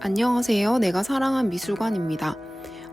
안녕하세요. 내가 사랑한 미술관입니다.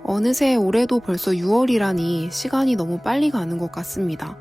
어느새 올해도 벌써 6월이라니 시간이 너무 빨리 가는 것 같습니다.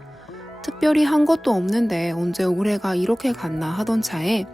특별히 한 것도 없는데 언제 올해가 이렇게 갔나 하던 차에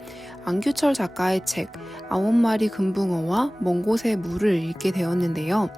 안규철 작가의 책 아홉 마리 금붕어와 먼 곳의 물을 읽게 되었는데요.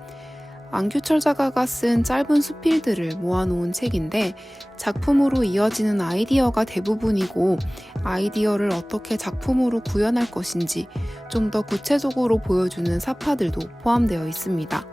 안규철 작가가 쓴 짧은 수필들을 모아놓은 책인데 작품으로 이어지는 아이디어가 대부분이고 아이디어를 어떻게 작품으로 구현할 것인지 좀 더 구체적으로 보여주는 사파들도 포함되어 있습니다.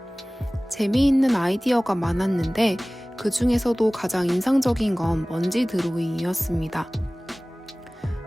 재미있는 아이디어가 많았는데 그 중에서도 가장 인상적인 건 먼지 드로잉이었습니다.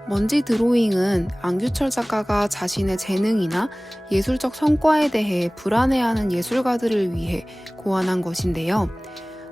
먼지 드로잉은 안규철 작가가 자신의 재능이나 예술적 성과에 대해 불안해하는 예술가들을 위해 고안한 것인데요.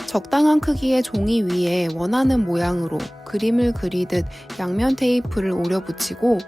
적당한 크기의 종이 위에 원하는 모양으로 그림을 그리듯 양면 테이프를 오려 붙이고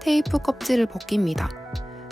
테이프 껍질을 벗깁니다.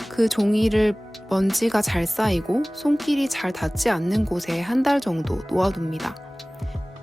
그 종이를 먼지가 잘 쌓이고 손길이 잘 닿지 않는 곳에 한 달 정도 놓아둡니다.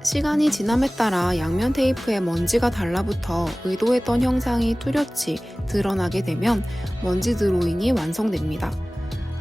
시간이 지남에 따라 양면 테이프에 먼지가 달라붙어 의도했던 형상이 뚜렷이 드러나게 되면 먼지 드로잉이 완성됩니다.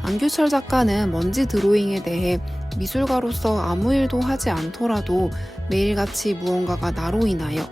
안규철 작가는 먼지 드로잉에 대해 미술가로서 아무 일도 하지 않더라도 매일같이 무언가가 나로 인하여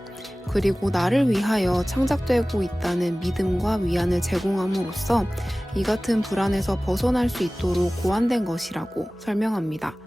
그리고 나를 위하여 창작되고 있다는 믿음과 위안을 제공함으로써 이 같은 불안에서 벗어날 수 있도록 고안된 것이라고 설명합니다.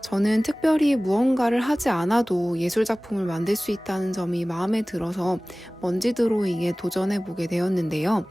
저는 특별히 무언가를 하지 않아도 예술작품을 만들 수 있다는 점이 마음에 들어서 먼지 드로잉에 도전해 보게 되었는데요.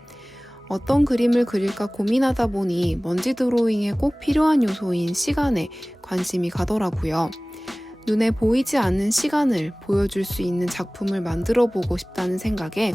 어떤 그림을 그릴까 고민하다 보니 먼지 드로잉에 꼭 필요한 요소인 시간에 관심이 가더라고요. 눈에 보이지 않는 시간을 보여줄 수 있는 작품을 만들어 보고 싶다는 생각에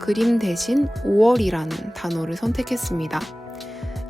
그림 대신 5월이라는 단어를 선택했습니다.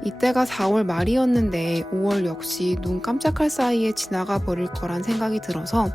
이때가 4월 말이었는데 5월 역시 눈 깜짝할 사이에 지나가 버릴 거란 생각이 들어서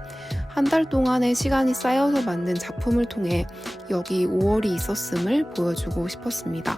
한 달 동안의 시간이 쌓여서 만든 작품을 통해 여기 5월이 있었음을 보여주고 싶었습니다.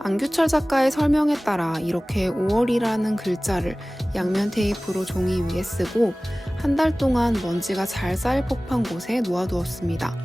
안규철 작가의 설명에 따라 이렇게 5월이라는 글자를 양면 테이프로 종이 위에 쓰고 한 달 동안 먼지가 잘 쌓일 법한 곳에 놓아두었습니다.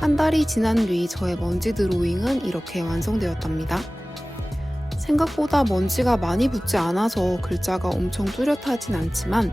한 달이 지난 뒤 저의 먼지 드로잉은 이렇게 완성되었답니다. 생각보다 먼지가 많이 붙지 않아서 글자가 엄청 뚜렷하진 않지만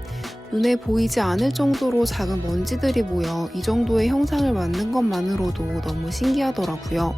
눈에 보이지 않을 정도로 작은 먼지들이 모여 이 정도의 형상을 만든 것만으로도 너무 신기하더라고요.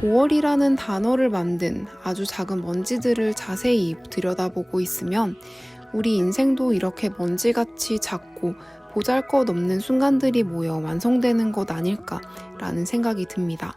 5월이라는 단어를 만든 아주 작은 먼지들을 자세히 들여다보고 있으면 우리 인생도 이렇게 먼지같이 작고 보잘 것 없는 순간들이 모여 완성되는 것 아닐까라는 생각이 듭니다.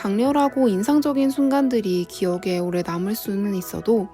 강렬하고 인상적인 순간들이 기억에 오래 남을 수는 있어도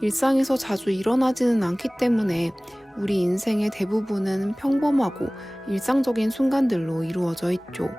일상에서 자주 일어나지는 않기 때문에 우리 인생의 대부분은 평범하고 일상적인 순간들로 이루어져 있죠.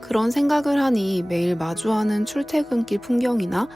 그런 생각을 하니 매일 마주하는 출퇴근길 풍경이나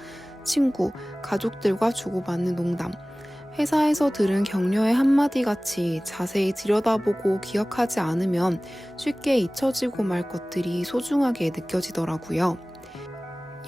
친구, 가족들과 주고받는 농담, 회사에서 들은 격려의 한마디 같이 자세히 들여다보고 기억하지 않으면 쉽게 잊혀지고 말 것들이 소중하게 느껴지더라고요.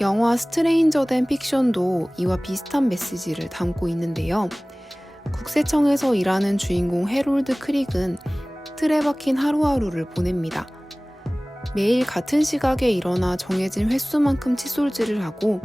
영화 스트레인저 댄 픽션도 이와 비슷한 메시지를 담고 있는데요. 국세청에서 일하는 주인공 해롤드 크릭은 틀에 박힌 하루하루를 보냅니다. 매일 같은 시각에 일어나 정해진 횟수만큼 칫솔질을 하고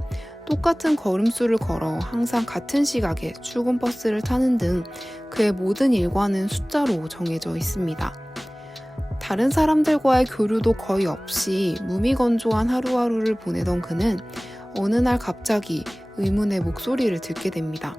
똑같은 걸음수를 걸어 항상 같은 시각에 출근 버스를 타는 등 그의 모든 일과는 숫자로 정해져 있습니다. 다른 사람들과의 교류도 거의 없이 무미건조한 하루하루를 보내던 그는 어느 날 갑자기 의문의 목소리를 듣게 됩니다.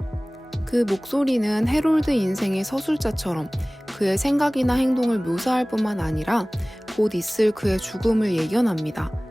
그 목소리는 해롤드 인생의 서술자처럼 그의 생각이나 행동을 묘사할 뿐만 아니라 곧 있을 그의 죽음을 예견합니다.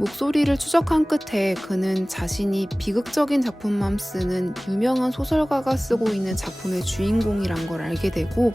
목소리를 추적한 끝에 그는 자신이 비극적인 작품만 쓰는 유명한 소설가가 쓰고 있는 작품의 주인공이란 걸 알게 되고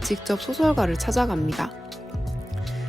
직접 소설가를 찾아갑니다.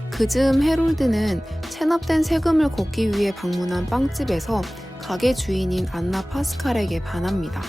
그 즈음 해롤드는 체납된 세금을 걷기 위해 방문한 빵집에서 가게 주인인 안나 파스칼에게 반합니다.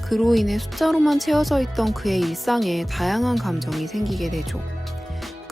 그로 인해 숫자로만 채워져 있던 그의 일상에 다양한 감정이 생기게 되죠.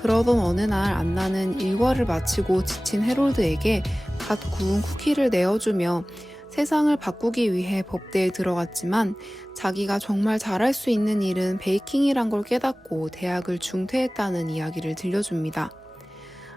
그러던 어느 날 안나는 일과를 마치고 지친 해롤드에게 갓 구운 쿠키를 내어주며 세상을 바꾸기 위해 법대에 들어갔지만 자기가 정말 잘할 수 있는 일은 베이킹이란 걸 깨닫고 대학을 중퇴했다는 이야기를 들려줍니다.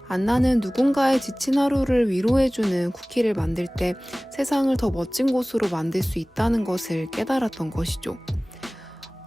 안나는 누군가의 지친 하루를 위로해주는 쿠키를 만들 때 세상을 더 멋진 곳으로 만들 수 있다는 것을 깨달았던 것이죠.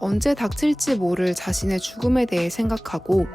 언제 닥칠지 모를 자신의 죽음에 대해 생각하고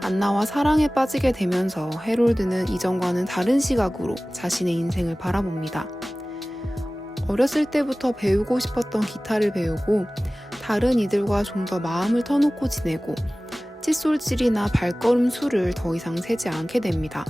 안나와 사랑에 빠지게 되면서 해롤드는 이전과는 다른 시각으로 자신의 인생을 바라봅니다. 어렸을 때부터 배우고 싶었던 기타를 배우고 다른 이들과 좀 더 마음을 터놓고 지내고 칫솔질이나 발걸음 수를 더 이상 세지 않게 됩니다.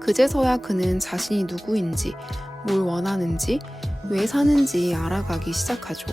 그제서야 그는 자신이 누구인지, 뭘 원하는지, 왜 사는지 알아가기 시작하죠.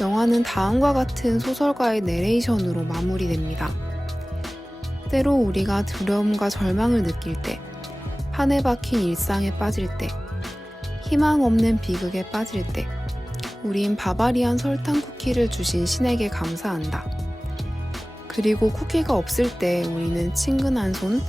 영화는 다음과 같은 소설가의 내레이션으로 마무리됩니다. 때로 우리가 두려움과 절망을 느낄 때, 판에 박힌 일상에 빠질 때, 희망 없는 비극에 빠질 때, 우린 바바리안 설탕 쿠키를 주신 신에게 감사한다. 그리고 쿠키가 없을 때 우리는 친근한 손,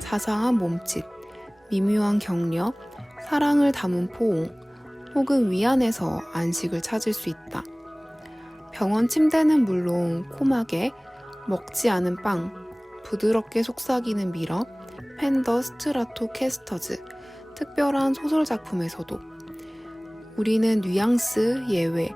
자상한 몸짓, 미묘한 격려, 사랑을 담은 포옹, 혹은 위안에서 안식을 찾을 수 있다. 병원 침대는 물론 코막에 먹지 않은 빵, 부드럽게 속삭이는 미러, 팬더 스트라토 캐스터즈, 특별한 소설 작품에서도 우리는 뉘앙스, 예외,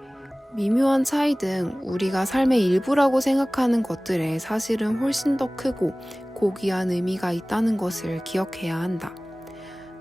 미묘한 차이 등 우리가 삶의 일부라고 생각하는 것들에 사실은 훨씬 더 크고 고귀한 의미가 있다는 것을 기억해야 한다.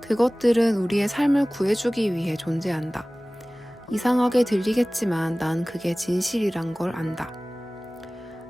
그것들은 우리의 삶을 구해주기 위해 존재한다. 이상하게 들리겠지만 난 그게 진실이란 걸 안다.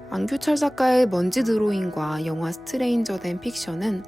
안규철 작가의 먼지 드로잉과 영화 스트레인저 된 픽션은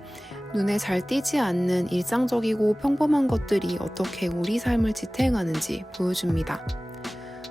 눈에 잘 띄지 않는 일상적이고 평범한 것들이 어떻게 우리 삶을 지탱하는지 보여줍니다.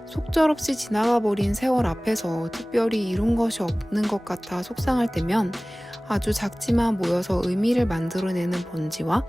속절없이 지나가 버린 세월 앞에서 특별히 이룬 것이 없는 것 같아 속상할 때면 아주 작지만 모여서 의미를 만들어내는 번지와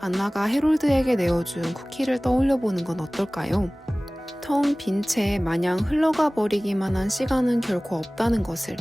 안나가 해롤드에게 내어준 쿠키를 떠올려 보는 건 어떨까요? 텅빈채 마냥 흘러가 버리기만 한 시간은 결코 없다는 것을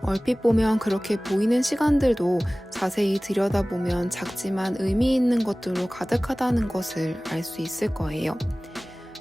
얼핏 보면 그렇게 보이는 시간들도 자세히 들여다보면 작지만 의미 있는 것들로 가득하다는 것을 알 수 있을 거예요.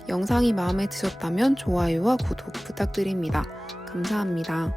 영상이 마음에 드셨다면 좋아요와 구독 부탁드립니다. 감사합니다.